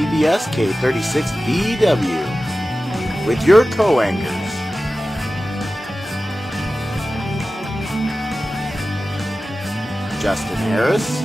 PBS K36BW with your co-anchors. Justin Harris.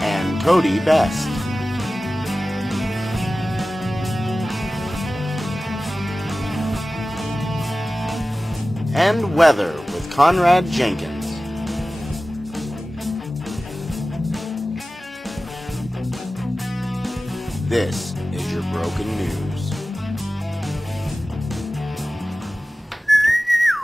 And Cody Best. And Weather Conrad Jenkins. This is your broken news.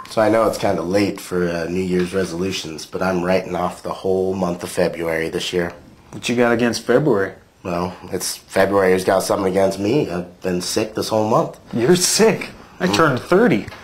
So I know it's kind of late for uh, New Year's resolutions, but I'm writing off the whole month of February this year. What you got against February? Well, it's February's got something against me. I've been sick this whole month. You're sick. I turned 30.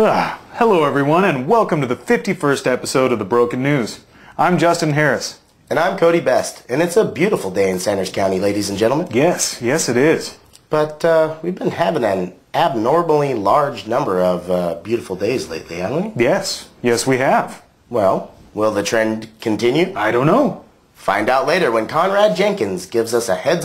Ah, hello, everyone, and welcome to the 51st episode of The Broken News. I'm Justin Harris. And I'm Cody Best, and it's a beautiful day in Sanders County, ladies and gentlemen. Yes, yes, it is. But uh, we've been having an abnormally large number of uh, beautiful days lately, haven't we? Yes, yes, we have. Well, will the trend continue? I don't know. Find out later when Conrad Jenkins gives us a heads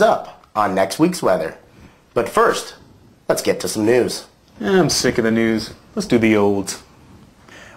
up on next week's weather. But first, let's get to some news. I'm sick of the news. Let's do the olds.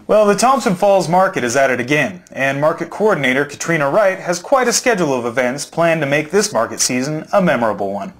Well, the Thompson Falls Market is at it again, and market coordinator Katrina Wright has quite a schedule of events planned to make this market season a memorable one.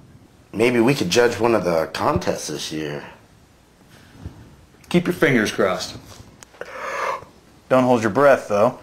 Maybe we could judge one of the contests this year. Keep your fingers crossed. Don't hold your breath, though.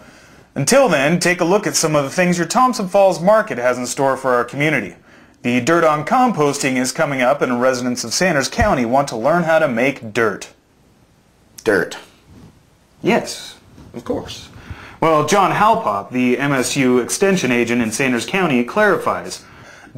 Until then, take a look at some of the things your Thompson Falls Market has in store for our community. The Dirt on Composting is coming up, and residents of Sanders County want to learn how to make dirt. Dirt. Yes, of course. Well, John Halpop, the MSU extension agent in Sanders County, clarifies.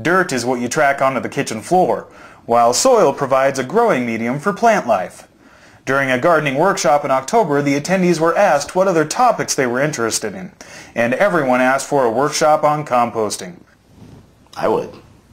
Dirt is what you track onto the kitchen floor, while soil provides a growing medium for plant life. During a gardening workshop in October, the attendees were asked what other topics they were interested in, and everyone asked for a workshop on composting. I would.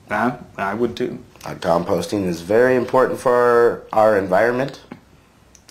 I, I would too. Uh, composting is very important for our, our environment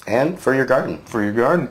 and for your garden. For your garden.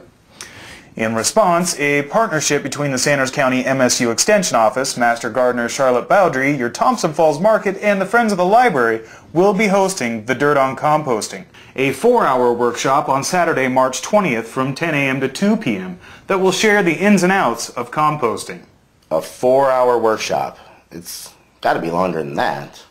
In response, a partnership between the Sanders County MSU Extension Office, Master Gardener Charlotte Bowdry, your Thompson Falls Market, and the Friends of the Library will be hosting the Dirt on Composting, a four-hour workshop on Saturday, March 20th from 10 a.m. to 2 p.m. that will share the ins and outs of composting. A four-hour workshop. It's got to be longer than that.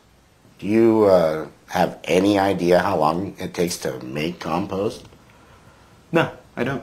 Do you uh, have any idea how long it takes to make compost? No, I don't.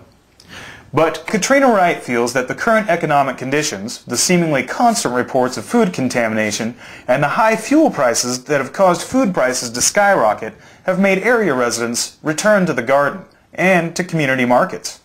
But Katrina Wright feels that the current economic conditions, the seemingly constant reports of food contamination, and the high fuel prices that have caused food prices to skyrocket have made area residents return to the garden and to community markets.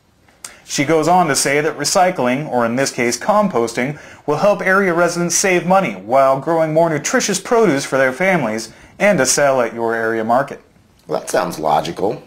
She goes on to say that recycling, or in this case composting, will help area residents save money while growing more nutritious produce for their families and to sell at your area market. Well, that sounds logical.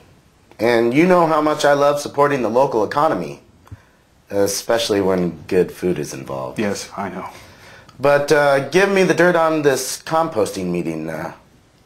And you know how much I love supporting the local economy, especially when good food is involved. Yes, I know. But uh, give me the dirt on this composting meeting. Uh,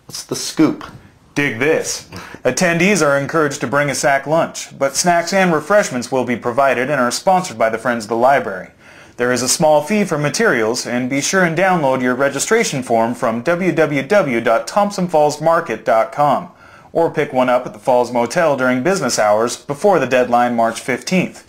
what's the scoop? Dig this. Attendees are encouraged to bring a sack lunch, but snacks and refreshments will be provided and are sponsored by the Friends of the Library. There is a small fee for materials, and be sure and download your registration form from www.thompsonfallsmarket.com or pick one up at the Falls Motel during business hours before the deadline March 15th.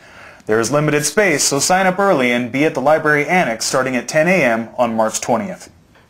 There is limited space, so sign up early and be at the library annex starting at 10 a.m. on March 20th.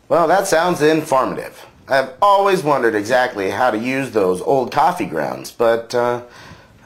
Well, that sounds informative. I've always wondered exactly how to use those old coffee grounds, but uh,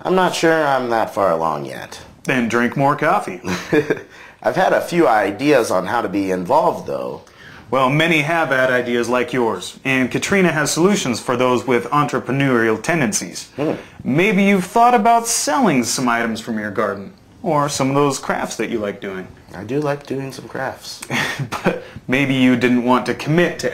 I'm not sure I'm that far along yet. Then drink more coffee. I've had a few ideas on how to be involved, though. Well, many have had ideas like yours, and Katrina has solutions for those with entrepreneurial tendencies. Hmm. Maybe you've thought about selling some items from your garden, or some of those crafts that you like doing. I do like doing some crafts. but maybe you didn't want to commit to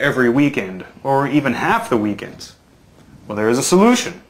every weekend, or even half the weekends. Well, there is a solution.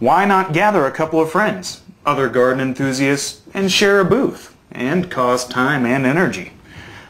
Why not gather a couple of friends, other garden enthusiasts, and share a booth, and cost time and energy?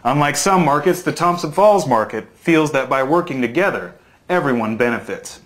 Unlike some markets, the Thompson Falls market feels that by working together, everyone benefits.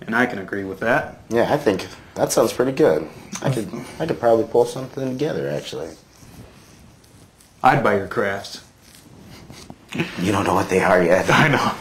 And I can agree with that. Yeah, I think That sounds pretty good. I could mm-hmm. I could probably pull something together actually. I'd buy your crafts. You don't know what they are yet. I know.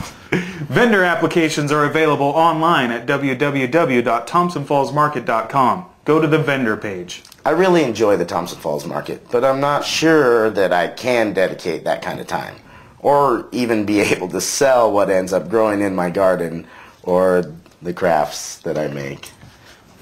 Vendor applications are available online at www.thompsonfallsmarket.com. Go to the vendor page. I really enjoy the Thompson Falls Market, but I'm not sure that I can dedicate that kind of time. Or even be able to sell what ends up growing in my garden or the crafts that I make,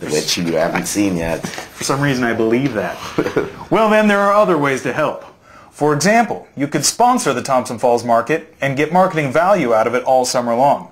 which you haven't seen yet. For some reason, I believe that. well, then, there are other ways to help. For example, you could sponsor the Thompson Falls Market and get marketing value out of it all summer long.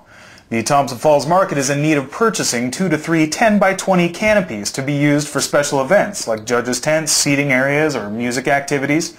The Thompson Falls Market is in need of purchasing two to three 10 by 20 canopies to be used for special events like judges' tents, seating areas, or music activities.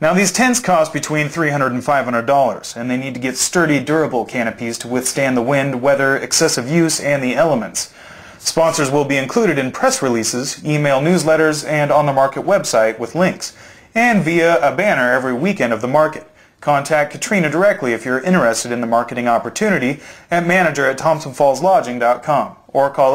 Now these tents cost between $300 and $500 and they need to get sturdy, durable canopies to withstand the wind, weather, excessive use, and the elements. Sponsors will be included in press releases, email newsletters, and on the market website with links, and via a banner every weekend of the market. Contact Katrina directly if you're interested in the marketing opportunity at manager at thompsonfallslodging.com or call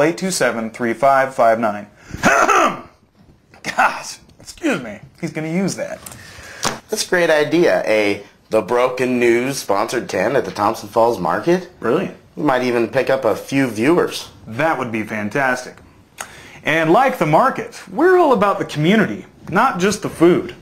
827-3559. Gosh, excuse me. He's going to use that. That's a great idea. A The Broken News sponsored 10 at the Thompson Falls Market. Brilliant. We might even pick up a few viewers. That would be fantastic. And like the market, we're all about the community, not just the food.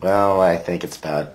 Well, I think it's about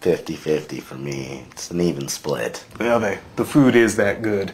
50-50 for me. It's an even split. Yeah, they, the food is that good.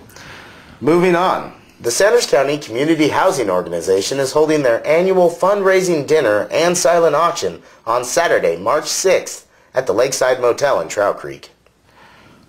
Moving on. The Sanders County Community Housing Organization is holding their annual fundraising dinner and silent auction on Saturday, March 6th at the Lakeside Motel in Trout Creek.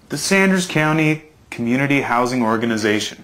The Sanders County Community Housing Organization.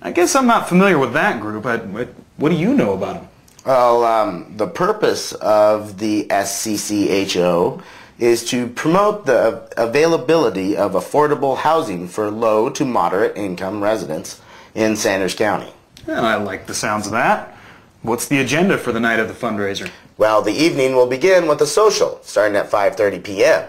I guess I'm not familiar with that group. I, what, what do you know about them? Well, um, the purpose of the SCCHO is to promote the availability of affordable housing for low to moderate income residents in Sanders County. Well, I like the sounds of that. What's the agenda for the night of the fundraiser? Well, the evening will begin with a social starting at 5:30 p.m.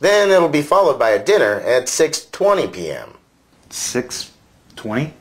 Then it'll be followed by a dinner at 6:20 p.m. 620?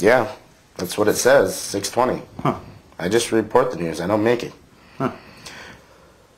Yeah, that's what it says, 6:20. Huh. I just report the news. I don't make it. Huh.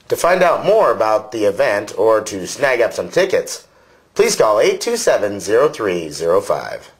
To find out more about the event or to snag up some tickets, please call 827-0305.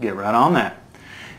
Get right on that.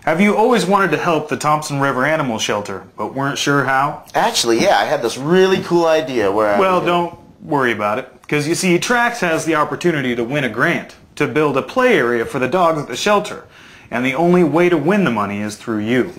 Have you always wanted to help the Thompson River Animal Shelter, but weren't sure how? Actually, yeah, I had this really cool idea where I Well, don't worry about it, because you see, TRACS has the opportunity to win a grant to build a play area for the dogs at the shelter, and the only way to win the money is through you.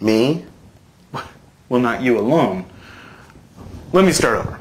Me? Well, not you alone. Let me start over.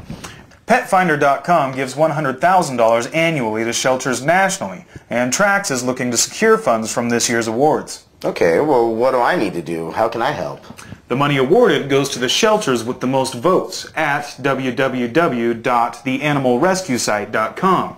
PetFinder.com gives $100,000 annually to shelters nationally, and TRACS is looking to secure funds from this year's awards. Okay, well, what do I need to do? How can I help? The money awarded goes to the shelters with the most votes at www.theanimalrescuesite.com.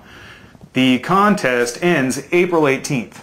The contest ends April 18th.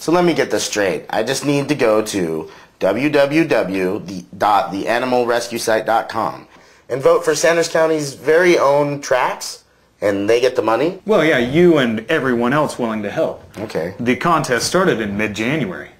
So let me get this straight. I just need to go to www.theanimalrescuesite.com and vote for Sanders County's very own TRACS, and they get the money? Well, yeah, you and everyone else willing to help. Okay. The contest started in mid-January.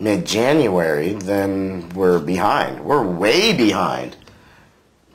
Mid-January, then we're behind. We're way behind.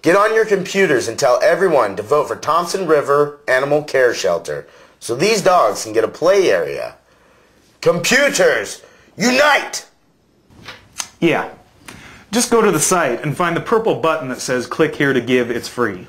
Get on your computers and tell everyone to vote for Thompson River Animal Care Shelter so these dogs can get a play area. Computers, unite! Yeah. Just go to the site and find the purple button that says click here to give, it's free.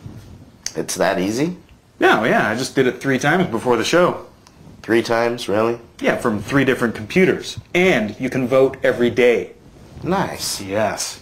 It's that easy? No, yeah, I just did it three times before the show. Three times, really? Yeah, from three different computers. And you can vote every day. Nice. Yes.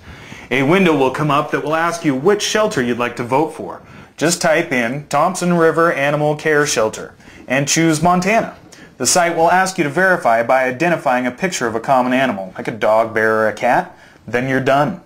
A window will come up that will ask you which shelter you'd like to vote for. Just type in Thompson River Animal Care Shelter and choose Montana. The site will ask you to verify by identifying a picture of a common animal, like a dog, bear, or a cat. Then you're done.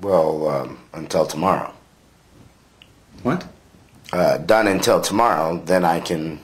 Well, um, until tomorrow. What? Uh, done until tomorrow, then I can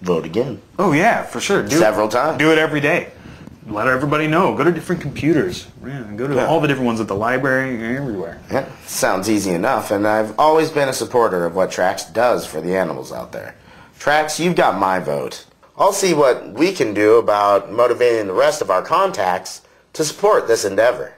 vote again. Oh yeah, for sure. Do Several it, times. Do it every day. Let everybody know. Go to different computers. Yeah, go to Yeah. all the different ones at the library, everywhere. Yeah, sounds easy enough, and I've always been a supporter of what TRACS does for the animals out there. TRACS, you've got my vote. I'll see what we can do about motivating the rest of our contacts to support this endeavor.